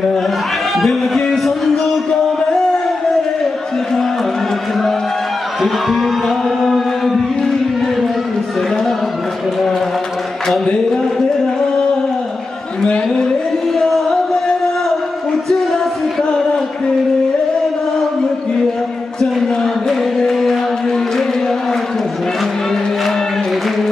दिल के संदूकों में मेरे भी सलाम रखना अंधेरा तेरा मैंने ले लिया मेरा सितारा तेरे नाम किया चन्ना मेरे आ मेरे आ मेरे आ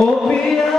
ओ पिया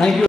Thank you.